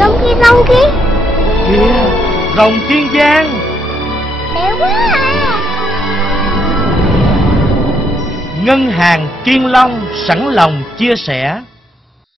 Rồng kia, rồng kia. Kìa, rồng kiên giang. Đẹp quá à. Ngân hàng Kiên Long sẵn lòng chia sẻ.